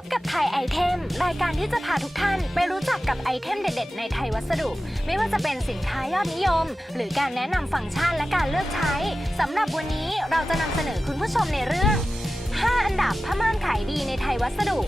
บกับไทยไอเทมรายการที่จะพาทุกท่านไปรู้จักกับไอเทมเด็ดๆ ในไทยวัสดุ ไม่ว่าจะเป็นสินค้ายอดนิยม หรือการแนะนำฟังก์ชันและการเลือกใช้สำหรับวันนี้เราจะนำเสนอคุณผู้ชมในเรื่อง 5 อันดับผ้าม่านขายดีในไทยวัสดุ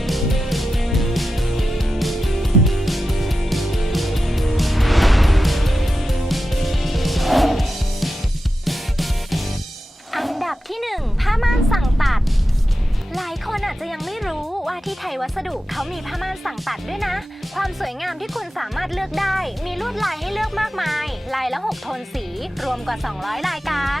จจะยังไม่รู้ว่าที่ไทยวัสดุเขามีผ้าม่านสั่งตัดด้วยนะ ความสวยงามที่คุณสามารถเลือกได้ มีลวดลายให้เลือกมากมาย ลายละ 6 โทนสี รวมกว่า 200 รายการ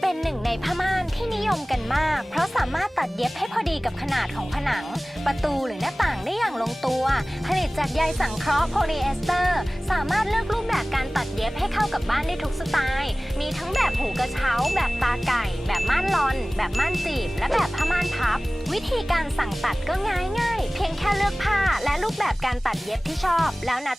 เป็นหนึ่งในผ้าม่านที่นิยมกันมาก เพราะสามารถตัดเย็บให้พอดีกับขนาดของผนัง ประตูหรือหน้าต่างได้อย่างลงตัว ผลิตจากใยสังเคราะห์โพลีเอสเตอร์ สามารถ้ากับบ้านได้ทุกสไตล์ มีทั้งแบบหูกระเช้า แบบตาไก่ แบบม่านลอน แบบม่านจีบ และแบบผ้าม่านพับ วิธีการสั่งตัดก็ง่ายง่ายเพียงแค่เลือกผ้าและรูปแบบการตัดเย็บที่ชอบ แล้วนัด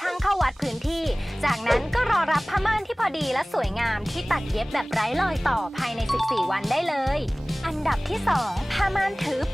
ช่างเข้าวัดพื้นที่ จากนั้นก็รอรับผ้าม่านที่พอดีและสวยงามที่ตัดเย็บแบบไร้รอยต่อภายใน 14 วันได้เลย อันดับที่ 2 ผ้าม่านทึบ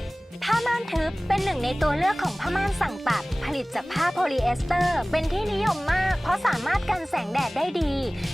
ผ้าม่านทึบเป็นหนึ่งในตัวเลือกของผ้าม่านสั่งตัด ผลิตจากผ้าโพลีเอสเตอร์ เป็นที่นิยมมาก เพราะสามารถกันแสงแดดได้ดี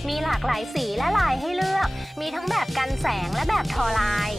มีหลากหลายสีและลายให้เลือก มีทั้งแบบกันแสงและแบบทอลาย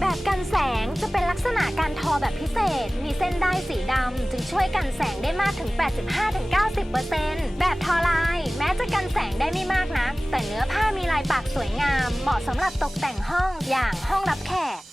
แบบกันแสงจะเป็นลักษณะการทอแบบพิเศษ มีเส้นได้สีดำจึงช่วยกันแสงได้มากถึง 85-90%แบบทอลาย แม้จะกันแสงได้ไม่มากนะ แต่เนื้อผ้ามีลายปากสวยงาม เหมาะสำหรับตกแต่งห้องอย่างห้องรับแขก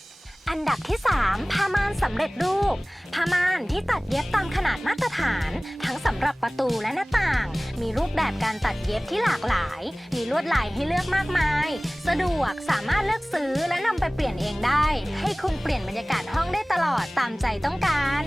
อันดับที่ 3ผ้าม่านสำเร็จรูปผ้าม่านที่ตัดเย็บตามขนาดมาตรฐาน ทั้งสำหรับประตูและหน้าต่าง มีรูปแบบการตัดเย็บที่หลากหลาย มีลวดลายให้เลือกมากมาย สะดวกสามารถเลือกซื้อและนำไปเปลี่ยนเองได้ ให้คุณเปลี่ยนบรรยากาศห้องได้ตลอดตามใจต้องการ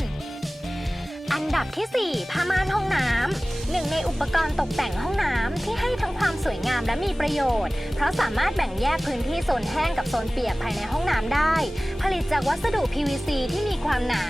อันดับที่ 4 ผ้าม่านห้องน้ำหนึ่งในอุปกรณ์ตกแต่งห้องน้ำที่ามและมีประโยชน์ เพราะสามารถแบ่งแยกพื้นที่โซนแห้งกับโซนเปียกภายในห้องน้ำได้ ผลิตจากวัสดุ PVC ที่มีความหนา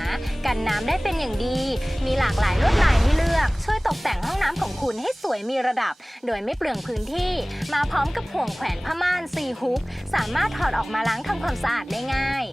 กันน้ำได้เป็นอย่างดี มีหลากหลายลวดลายให้เลือก ช่วยตกแต่งห้องน้ำของคุณให้สวยมีระดับ โดยไม่เปลืองพื้นที่ มาพร้อมกับห่วงแขวนผ้าม่านซีฮุก สามารถถอดออกมาล้างทำความสะอาดได้ง่าย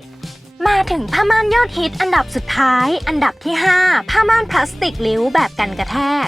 มาถึงผ้าม่านยอดฮิตอันดับสุดท้าย อันดับที่ 5 ผ้าม่านพลาสติกลิ้วแบบกันกระแทก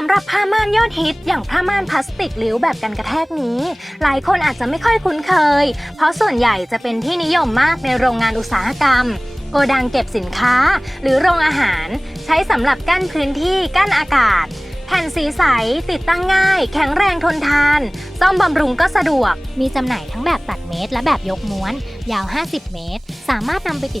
สำหรับผ้าม่านยอดฮิต อย่างผ้าม่านพลาสติกลิ้วแบบกันกระแทกนี้ หลายคนอาจจะไม่ค่อยคุ้นเคย เพราะส่วนใหญ่จะเป็นที่นิยมมากในโรงงานอุตสาหกรรม โกดังเก็บสินค้า หรือโรงอาหาร ใช้สำหรับกั้นพื้นที่กั้นอากาศ แผ่นสีใส ติดตั้งง่าย แข็งแรงทนทาน ซ่อมบำรุงก็สะดวก มีจำหน่ายทั้งแบบตัดเมตร และแบบยกม้วน ยาว 50 เมตร สามารถนำไปติ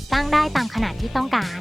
ดตั้งได้ตามขนาดที่ต้องการ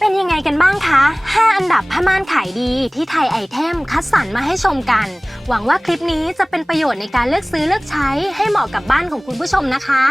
เป็นยังไงกันบ้างคะ 5 อันดับผ้าม่านขายดีที่ไทยไอเทมคัดสรรมาให้ชมกัน หวังว่าคลิปนี้จะเป็นประโยชน์ในการเลือกซื้อเลือกใช้ให้เหมาะกับบ้านของคุณผู้ชมนะคะ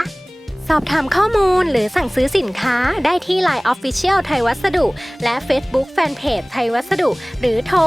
สอบถามข้อมูลหรือสั่งซื้อสินค้าได้ที่ Line Official ไทยวัสดุ และ Facebook Fanpage ไทยวัสดุ หรือโทร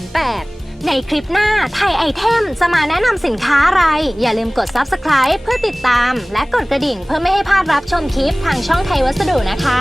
1308 ในคลิปหน้าไทยไอเทมจะมาแนะนำสินค้าอะไร อย่าลืมกด Subscribe เพื่อติดตาม และกดกระดิ่งเพื่อไม่ให้พลาดรับชมคลิปทางช่องไทยวัสดุนะคะ